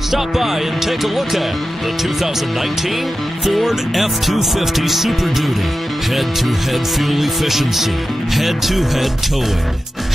Stop by and take a look at the 2019 Ford F-250 Super Duty. Head-to-head fuel efficiency, head-to-head towing,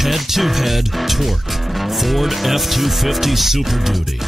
head-to-head torque. Ford F-250 Super Duty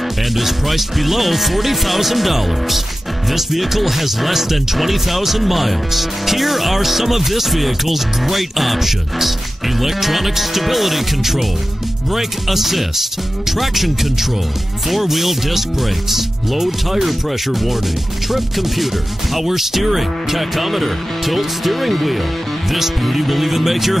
and is priced below $40,000. This vehicle has less than 20,000 miles. Here are some of this vehicle's great options. Electronic stability control, brake assist, traction control, four-wheel disc brakes, low tire pressure warning, trip computer, power steering, tachometer, tilt steering wheel. This beauty will even make your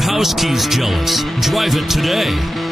house keys jealous. Drive it today.